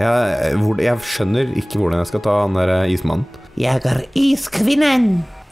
Jeg, jeg skjønner ikke hvordan jeg skal ta han der eh, ismannen. Jeg er iskvinnen.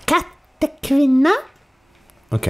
Kattekvinna. Ok.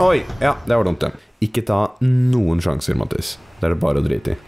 Oi, ja, det var dumt, det. Ikke ta noen sjanser, Mattis. Det er det bare å drite i.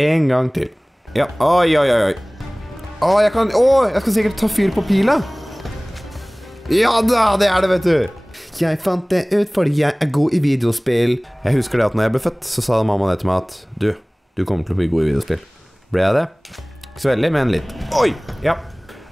En gang til. Ja, oi, oi. oi. Å, jeg kan Å, jeg skal sikkert ta fyr på pila. Ja da, det er det, vet du. Jeg fant det ut fordi jeg er god i videospill. Jeg husker det at når jeg ble født, så sa mamma det til meg at Du, du kommer til å bli god i videospill. Ble jeg det? Ikke så veldig, men litt. Oi! Ja.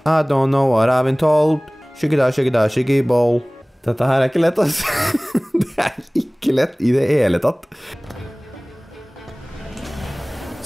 I don't know what I've been told. Shigida, shigida, shigiball. Dette her er ikke lett, altså. det er ikke lett i det hele tatt.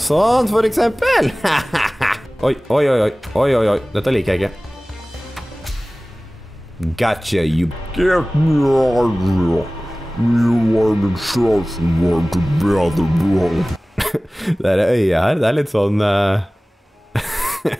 Sånn, for eksempel. oi, oi, oi. Oi, oi, oi. Dette liker jeg ikke. Gotcha, you Get me out of here. You are the chosen one to bear the blow. Det der øyet her, det er litt sånn uh...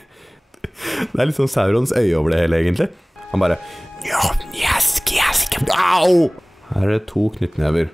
Det er litt sånn Saurons øye over det hele, egentlig. Han bare ja, yes, yes, Au! Her er det to knyttnever.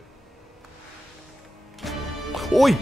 Oi!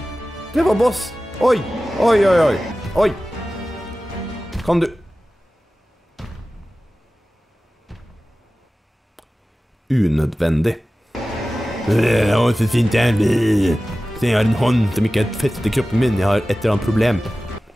Det var boss! Oi! Oi, oi, oi! Oi! Kan du Unødvendig. Jeg er så sint jeg Jeg har en hånd som ikke fester kroppen min. Jeg har et eller annet problem.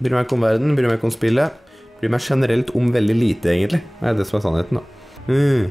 Bryr meg ikke om verden, bryr meg ikke om spillet. Bryr meg generelt om veldig lite, egentlig. Det er det som er sannheten, da. Mm.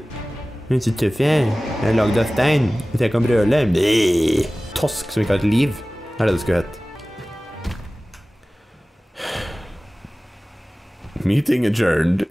Er så tøff jeg er. Jeg er lagd av stein. Hvis jeg kan brøle. Tosk som ikke har et liv, er det det skulle hett. Meeting adjourned.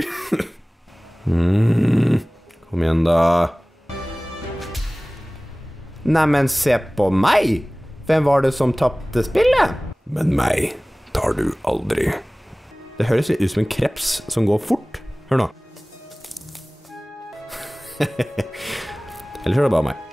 mm. Kom igjen, da. Neimen, se på meg! Hvem var det som tapte spillet? Men meg tar du aldri. Det høres litt ut som en kreps som går fort. Hør nå. Eller så er det bare meg.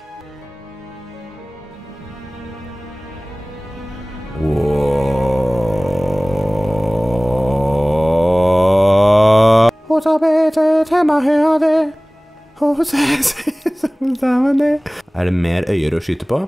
Er det mer øyer å skyte på?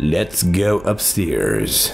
Let's go upstairs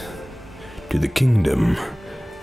to the kingdom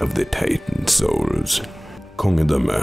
of the titan souls. Kongedømme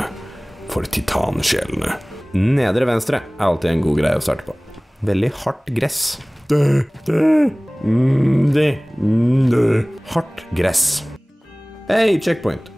for titansjelene. Nedre venstre er alltid en god greie å starte på. Veldig hardt gress. Dø, dø, dø, det, mm. Hardt gress. Hei, checkpoint.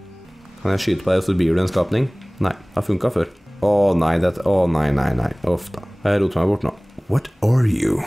Kan jeg skyte på deg, og så blir du en skapning? Nei, det har funka før. Å nei, dette Å nei, nei, nei. Uff da. Jeg roter meg bort nå. What are you?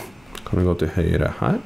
Kan vi gå til høyre her?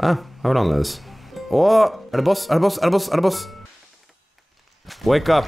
Ja, her var det annerledes. Å, er det boss? Er det boss? Er det boss? Er det boss? Wake up!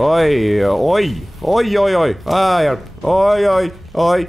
Oi, oi, oi, oi, oi. Ah, hjelp. Oi, oi, oi.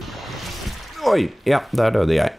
Oi. Ja, der døde jeg.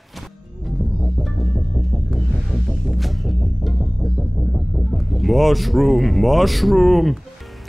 Mushroom, mushroom.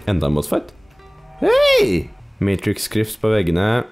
Enda en bossfight. Hei! Matrix-skrift på veggene.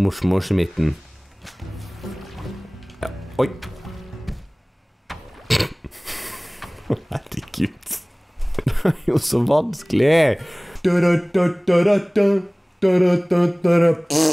Morsmors. Ja. Oi. Herregud. Det er jo så vanskelig. Da-da-da-da-da-da. Da-da-da-da-da.